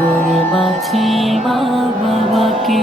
কবর মাঝে মা বাবাকে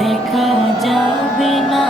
দেখা যাবে না।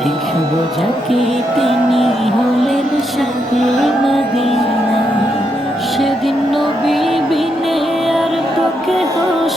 দেখব যাকে তিনি হলেন শাহে মদিনা। সেদিন নবী বিনে আর তোকে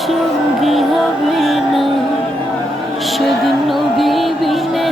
সঙ্গী হবে না। সেদিন নবী বিনে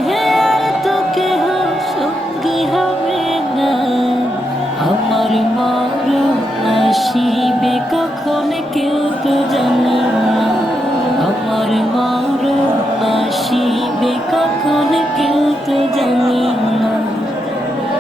আর তোকে সঙ্গী হবে না। আমার মরণ আসিবে কখন কেউ তো জানে না। আমার মরণ আসিবে, কখন কেউ তো জানে না।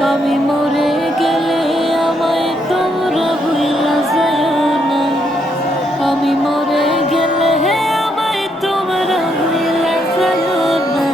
আমি মরে গেলে আমায় তোমরা ভুলা যায় না। আমি মরে গেলে আমায় তোমরা ভুলা যায় না।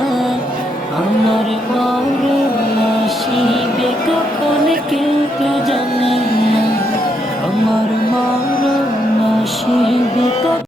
আমার মরণ আসিবে, কখন কেউ